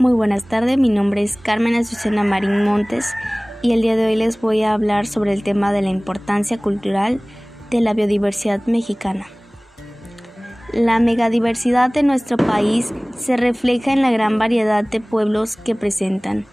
Muy buenas tardes, mi nombre es Carmen Azucena Marín Montes y el día de hoy les voy a hablar sobre el tema de la importancia cultural de la biodiversidad mexicana. La megadiversidad de nuestro país se refleja en la gran variedad de pueblos que presentan.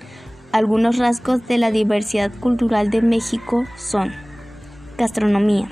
Algunos rasgos de la diversidad cultural de México son gastronomía.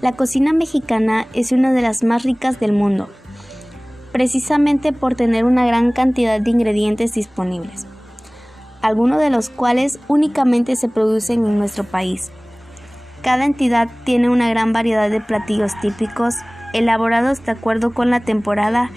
La cocina mexicana es una de las más ricas del mundo precisamente por tener una gran cantidad de ingredientes disponibles, algunos de los cuales únicamente se producen en nuestro país. Cada entidad tiene una gran variedad de platillos típicos elaborados de acuerdo con la temporada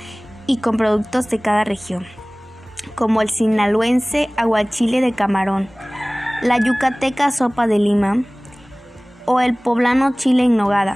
y con productos de cada región, como el sinaloense aguachile de camarón, la yucateca sopa de lima o el poblano chile en nogada.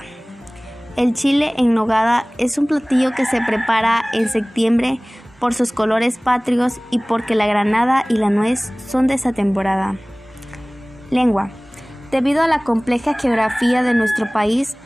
El chile en nogada es un platillo que se prepara en septiembre por sus colores patrios y porque la granada y la nuez son de esa temporada. Lengua. Debido a la compleja geografía de nuestro país,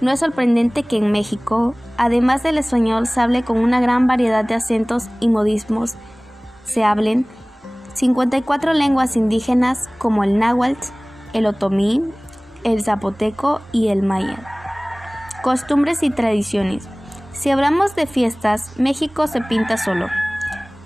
no es sorprendente que en México, además del español, se hable con una gran variedad de acentos y modismos. Se hablen 54 lenguas indígenas como el náhuatl, el otomí, el zapoteco y el maya. Costumbres y tradiciones. Si hablamos de fiestas, México se pinta solo.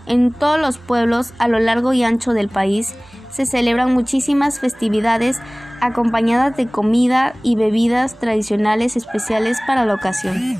En todos los pueblos a lo largo y ancho del país se celebran muchísimas festividades acompañadas de comida y bebidas tradicionales especiales para la ocasión,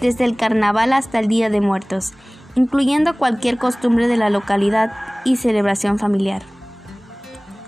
desde el carnaval hasta el Día de Muertos, incluyendo cualquier costumbre de la localidad y celebración familiar.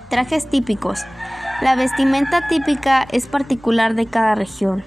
Trajes típicos. La vestimenta típica es particular de cada región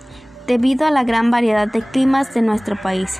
debido a la gran variedad de climas de nuestro país,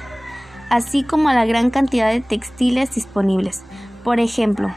así como a la gran cantidad de textiles disponibles. Por ejemplo,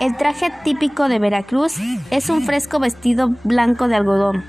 el traje típico de Veracruz es un fresco vestido blanco de algodón,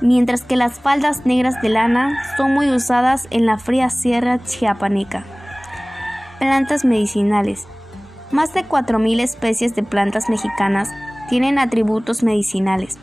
mientras que las faldas negras de lana son muy usadas en la fría sierra chiapaneca. Plantas medicinales. Más de 4.000 especies de plantas mexicanas tienen atributos medicinales.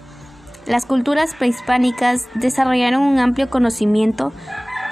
Las culturas prehispánicas desarrollaron un amplio conocimiento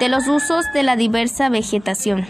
de los usos de la diversa vegetación,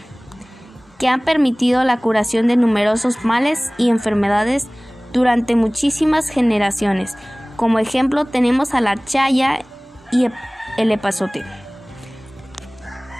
que han permitido la curación de numerosos males y enfermedades durante muchísimas generaciones. Como ejemplo tenemos a la chaya y el epazote.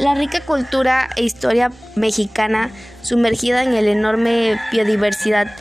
La rica cultura e historia mexicana sumergida en la enorme biodiversidad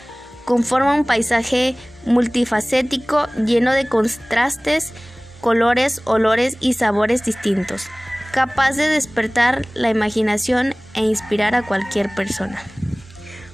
conforma un paisaje multifacético lleno de contrastes, colores, olores y sabores distintos, capaz de despertar la imaginación e inspirar a cualquier persona.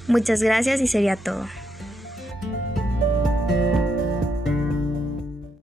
Muchas gracias y sería todo.